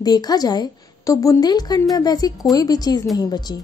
देखा जाए तो बुंदेलखंड में ऐसी कोई भी चीज़ नहीं बची,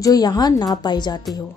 जो यहाँ ना पाई जाती हो।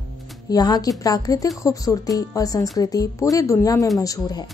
यहाँ की प्राकृतिक खूबसूरती और संस्कृति पूरी दुनिया में मशहूर है।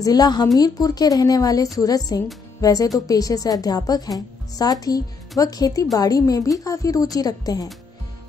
जिला हमीरपुर के रहने वाले सूरज सिंह वैसे तो पेशे से अध्यापक हैं, साथ ही वह खेती बाड़ी में भी काफ़ी रुचि रखते हैं।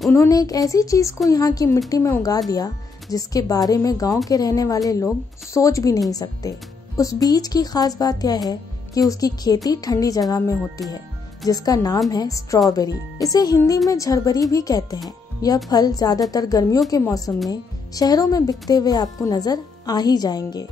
उन्होंने एक ऐसी चीज़ को यहाँ की मिट्टी में उगा दिया, जिसके बारे में गाँव के रहने वाले लोग सोच भी नहीं सकते। उस बीज की खास बात यह है कि उसकी खेती ठंडी जगह में होती है जिसका नाम है स्ट्रॉबेरी। इसे हिंदी में झरबरी भी कहते हैं। यह फल ज़्यादातर गर्मियों के मौसम में शहरों में बिकते हुए आपको नज़र आ ही जाएँगे।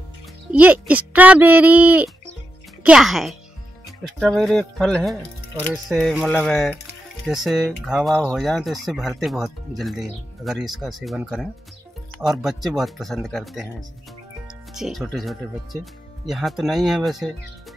ये स्ट्रॉबेरी क्या है? स्ट्रॉबेरी एक फल है और इससे मतलब है जैसे घावा हो जाए तो इससे भरते बहुत जल्दी हैं अगर इसका सेवन करें। और बच्चे बहुत पसंद करते हैं इसे। छोटे छोटे बच्चे। यहाँ तो नहीं है वैसे।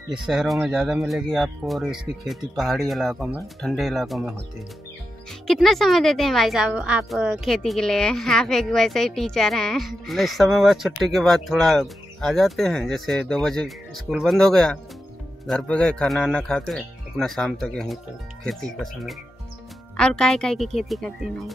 ये शहरों में ज़्यादा मिलेगी आपको और इसकी खेती पहाड़ी इलाकों में ठंडे इलाकों में होती है। कितना समय देते हैं भाई साहब आप खेती के लिए? आप एक वैसे ही टीचर हैं। नहीं समय बाद छुट्टी के बाद थोड़ा आ जाते हैं जैसे दो बजे स्कूल बंद हो गया घर पे गए खाना वाना खा के अपना शाम तक यहीं पे खेती का समय। और काय काय की खेती करते हैं भाई?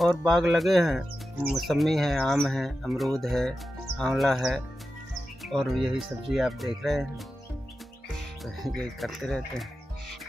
और बाग लगे हैं मौसमी है आम है अमरूद है आंवला है और यही सब्ज़ी आप देख रहे हैं। तो यही करते रहते हैं।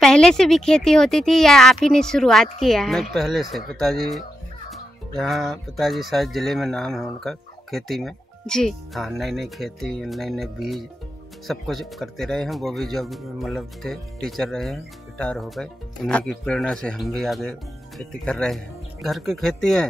पहले से भी खेती होती थी या आप ही ने शुरुआत किया है? नहीं पहले से। पिताजी यहाँ पिताजी शायद ज़िले में नाम है उनका खेती में। जी। हाँ नई नई खेती नए नए बीज सब कुछ करते रहे हैं। वो भी जब मतलब थे टीचर रहे हैं रिटायर हो गए। उन्हीं की प्रेरणा से हम भी आगे खेती कर रहे हैं। घर की खेती है।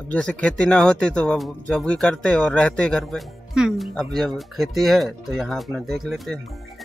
अब जैसे खेती ना होती तो अब जब भी करते और रहते घर पे। हम्म। अब जब खेती है तो यहाँ अपना देख लेते हैं।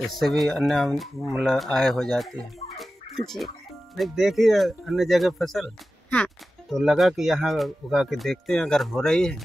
इससे भी अन्य मतलब आय हो जाती है। जी। देखिए अन्य जगह फ़सल। हाँ। तो लगा कि यहाँ उगा के देखते हैं अगर हो रही है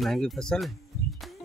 महँगी फ़सल है।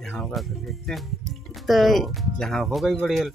यहाँ उगा के देखते हैं। तो तो यहाँ हो गई बढ़िया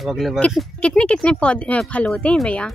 अब अगले बार कित, कितने कितने पौधे फल होते हैं भैया?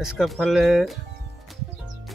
इसका फल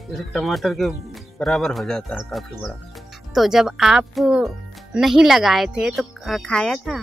जैसे टमाटर के बराबर हो जाता है काफ़ी बड़ा। तो जब आप नहीं लगाए थे तो खाया था?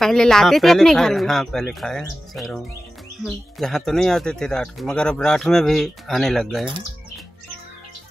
पहले लाते हाँ, थे पहले अपने घर में? हाँ पहले खाए शहरों में हम्म। यहाँ तो नहीं आते थे राठ मगर अब राठ में भी आने लग गए हैं।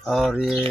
और ये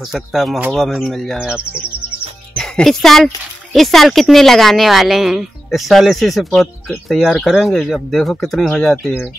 हो सकता है महोबा में मिल जाए आपको। इस साल इस साल कितने लगाने वाले हैं? इस साल इसी से पौध तैयार करेंगे जब देखो कितनी हो जाती है।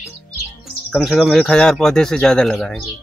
कम से कम एक हज़ार पौधे से ज़्यादा लगाएँगे।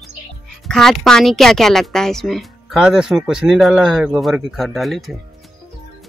खाद पानी क्या क्या लगता है इसमें? खाद इसमें कुछ नहीं डाला है गोबर की खाद डाली थी।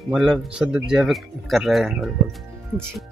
मतलब शुद्ध जैविक कर रहे हैं बिल्कुल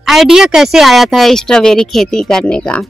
आइडिया कैसे आया था स्ट्रॉबेरी खेती करने का?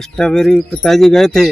स्ट्रॉबेरी पिताजी गए थे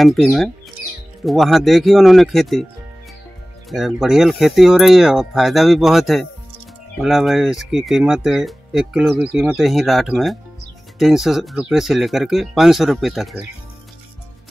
एमपी में तो वहाँ देखी उन्होंने खेती। बढ़िया खेती हो रही है और फ़ायदा भी बहुत है। मतलब इसकी कीमत एक किलो की कीमत यहीं राठ में। तीन सौ रुपये से लेकर के पाँच सौ रुपये तक है।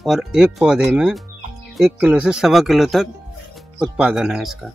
और एक पौधे में एक किलो से सवा किलो तक उत्पादन है इसका।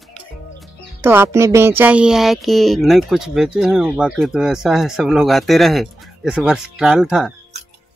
तो आपने बेचा ही है कि नहीं कुछ बेचे हैं बाकी तो ऐसा है सब लोग आते रहे। इस वर्ष ट्रायल था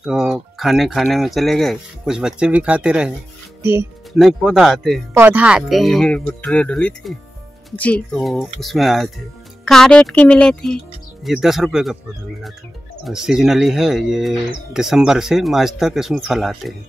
तो खाने खाने में चले गए कुछ बच्चे भी खाते रहे। जी। नहीं पौधा आते हैं। पौधा आते हैं। ट्रे डली थी। जी। तो उसमें आए थे। का रेट के मिले थे? ये दस रुपए का पौधा मिला था। और सीजनली है ये दिसंबर से मार्च तक इसमें फल आते हैं।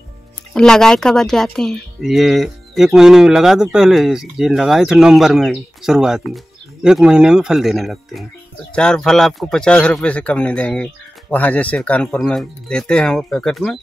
लगाए कब जाते हैं? ये एक महीने में लगा दो पहले ये लगाए थे नवंबर में शुरुआत में। एक महीने में फल देने लगते हैं। तो चार फल आपको पचास रुपए से कम नहीं देंगे। वहाँ जैसे कानपुर में देते हैं वो पैकेट में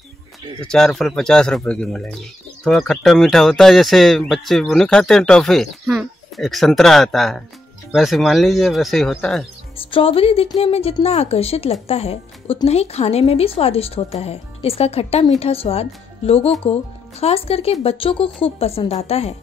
तो चार फल पचास रुपए के मिलेंगे। थोड़ा खट्टा मीठा होता है जैसे बच्चे वो नहीं खाते हैं टॉफी हम्म। एक संतरा आता है। वैसे मान लीजिए वैसे ही होता है। स्ट्रॉबेरी दिखने में जितना आकर्षित लगता है उतना ही खाने में भी स्वादिष्ट होता है। इसका खट्टा मीठा स्वाद लोगों को खास करके बच्चों को खूब पसंद आता है।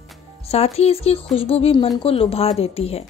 साथ ही इसकी खुशबू भी मन को लुभा देती है।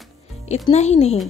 इतना ही नहीं,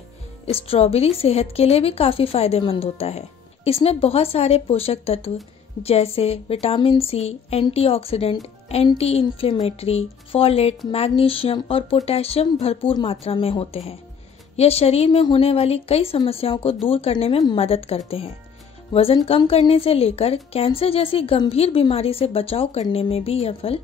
स्ट्रॉबेरी सेहत के लिए भी काफ़ी फ़ायदेमंद होता है। इसमें बहुत सारे पोषक तत्व, जैसे vitamin C, antioxidant anti inflammatory folate, magnesium और पोटेशियम भरपूर मात्रा में होते हैं। यह शरीर में होने वाली कई समस्याओं को दूर करने में मदद करते हैं। वज़न कम करने से लेकर कैंसर जैसी गंभीर बीमारी से बचाव करने में भी यह फल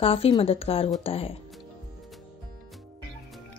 काफ़ी मददगार होता है।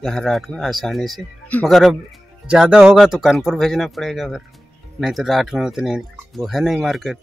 यहाँ राठ में आसानी से। मगर अब ज़्यादा होगा तो कानपुर भेजना पड़ेगा फिर। नहीं तो राठ में उतनी वो है नहीं मार्केट।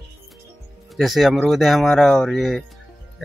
जैसे अमरूद है हमारा और ये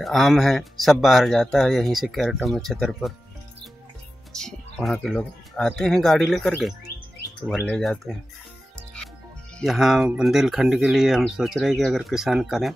आम है सब बाहर जाता है यहीं से कैरेटों में छतर पर। वहाँ के लोग आते हैं गाड़ी लेकर के तो भर ले जाते हैं। यहाँ बुंदेलखंड के लिए हम सोच रहे हैं कि अगर किसान करें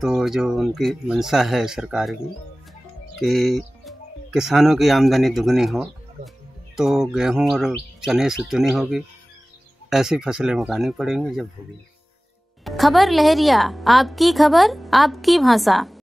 तो जो उनकी मंशा है सरकार की, कि किसानों की आमदनी दुगनी हो तो गेहूँ और चने से चुनी होगी। ऐसी फ़सलें उगानी पड़ेंगी जब होगी। खबर लहरिया, आपकी खबर, आपकी भाषा।